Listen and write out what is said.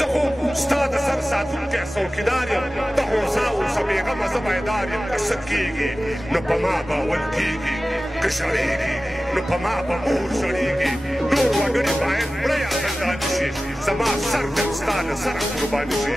زه خو ستا د سر ساتونکی څوکیدار یم ته هوسا اوسه بېغمه زه بیدار یم که څه کېږي نو په ما به اول کېږي که ژړېږي نو په ما به مور ژړېږي نور وګړي باید مړه یا زنداني شي زما سر تل ستا له سره قرباني شي